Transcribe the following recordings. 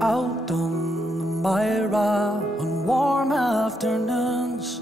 Mira on the Mira on warm afternoons.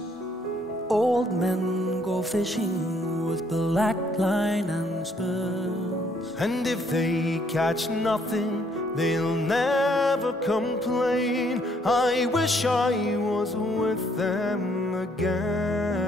Old men go fishing with black line and spoons. And if they catch nothing, they'll never complain. I wish I was with them again.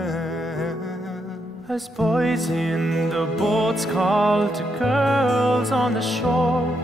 As boys in the boats call to girls on the shore,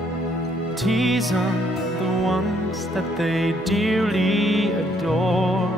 tease them the ones that they dearly adore.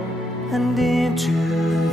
And into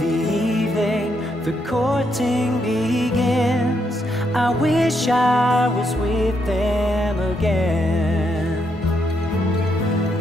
the evening, the courting begins. I wish I was with them again.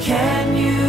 Can you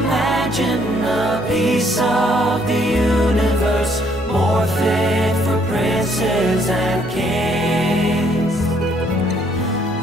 imagine a piece of the universe more fit for princes and kings?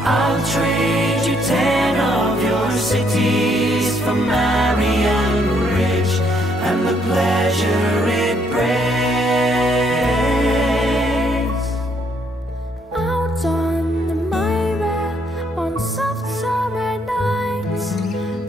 I'll trade you ten cities for Marion Bridge and the pleasure it brings. Out on the Mira on soft summer nights,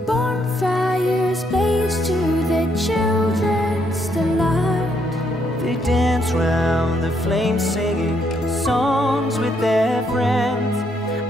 bonfires blaze to the children's delight. They dance round the flames singing songs with their friends.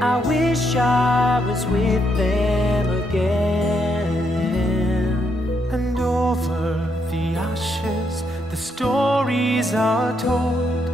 I wish I was with them again. And over the ashes, the stories are told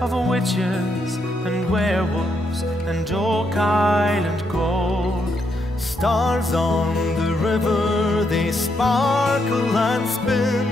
of witches and werewolves and Oak Island gold. Stars on the river, they sparkle and spin.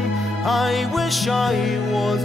I wish I was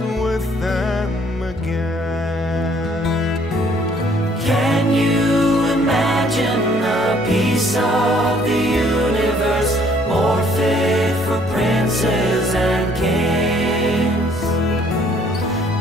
fit for princes and kings?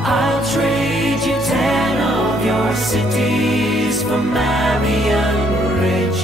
I'll trade you ten of your cities for Marion Bridge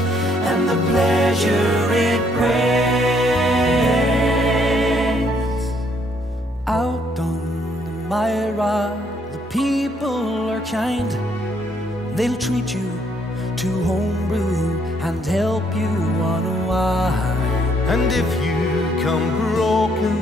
and the pleasure it brings. Out on the Mira, the people are kind. They'll treat you to homebrew and help you unwind. And if you come broken,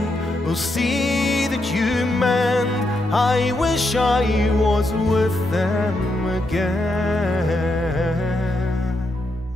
we'll see that you mend. I wish I was with them again.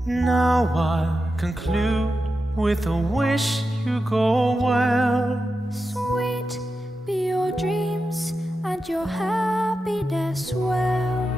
Now I'll conclude with a wish you go well. Sweet be your dreams and your happiness well.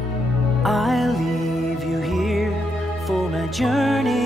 I'll leave you here for my journey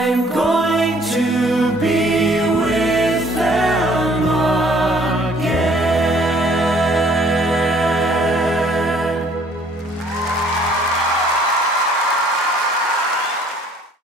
I'm going.